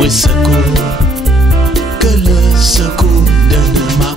mă secur Călă secur mă mă mă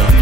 mă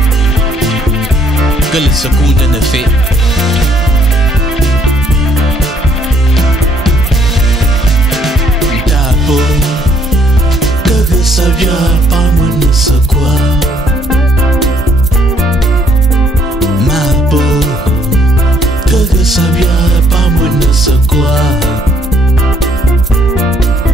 quelques secondes ne fait.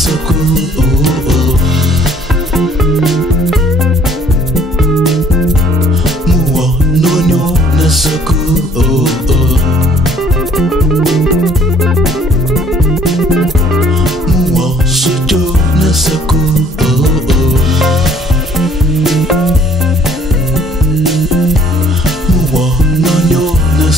so.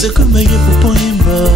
Sakın be yapıp ayın ben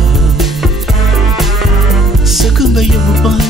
Sakın be yapıp ayın